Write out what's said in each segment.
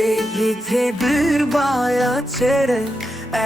এই পৃথিবীর মায়া ছেড়ে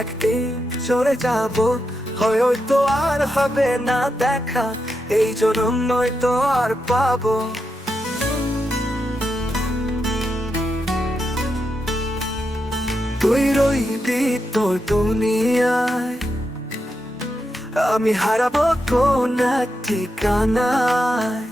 একদিন চলে যাব। হয়তো আর হবে না দেখা, এই জন্ম নয়তো আর পাবো। তুই রইবি তোর দুনিয়ায়, আমি হারাবো কোন ঠিকানায়।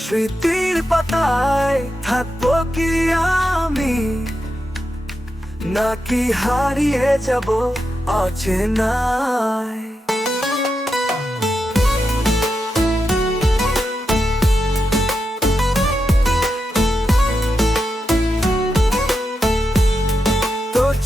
স্মৃতির পাতায় থাকব কি আমি? নাকি হারিয়ে যাব অচেনায়?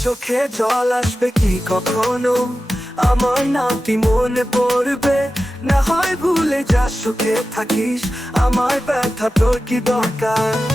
চোখে জল আসবে কি কখনো? আমার নামটি মনে পড়বে। না হয় ভুলে যা সুখে থাকিস। আমার ব্যথা তোর কি দরকার?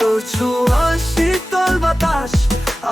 তোর ছোঁয়া শীতল বাতাস,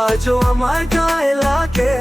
আজও আমার গায়ে লাগে।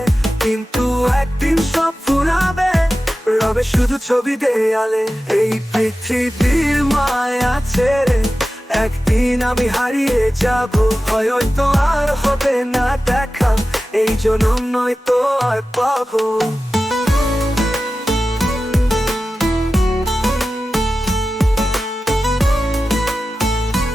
কিন্তু একদিন সব ফুরাবে, রবে শুধু ছবি দেয়ালে। এই পৃথিবীর মায়া ছেড়ে একদিন আমি হারিয়ে যাব। হয়তো আর হবে না দেখা, এই জন্ম নয়তো আর পাবো।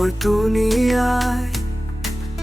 তোর দুনিয়ায়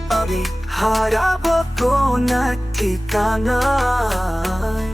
আমি হারাব কোন এক ঠিকানায়।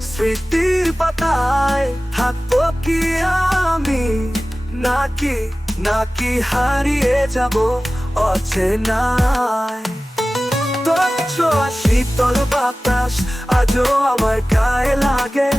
স্মৃতির পাতায় থাকব কি আমি? নাকি নাকি হারিয়ে যাব অচেনায়? ছোঁয়া শীতল বাতাস আজও আমার গায়ে লাগে।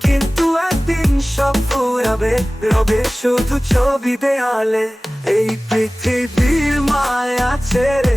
কিন্তু একদিন সব ফুরাবে, রবে শুধু ছবি দেয়ালে। এই পৃথিবীর মায়া ছেড়ে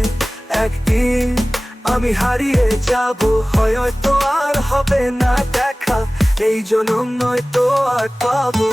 একদিন আমি হারিয়ে যাব। হয়তো আর হবে না দেখা। এই জন্য নয়তো আর পাবো।